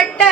திரட்ட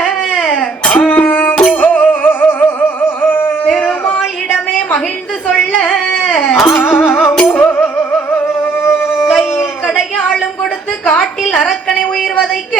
மகிழ்ந்து சொல்ல கையில் கடையாளும் கொடுத்து காட்டில் அரக்கனை உயிர் வதைக்க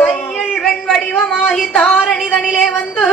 தையில் வெண் வடிவமாகி தாரணிதனிலே வந்து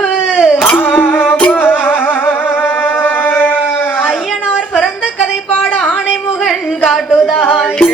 ஐயனார் பிறந்த கதை பாட ஆணைமுகன் காட்டுதாய்.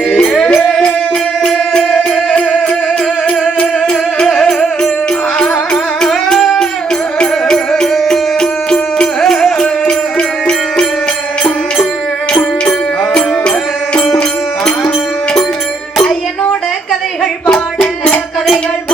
கதைகள்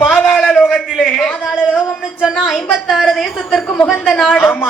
பாதாள லோகத்திலே. பாதாள லோகம்னு சொன்னா ஐம்பத்தாறு தேசத்திற்கு முகந்த நாடு. ஆமா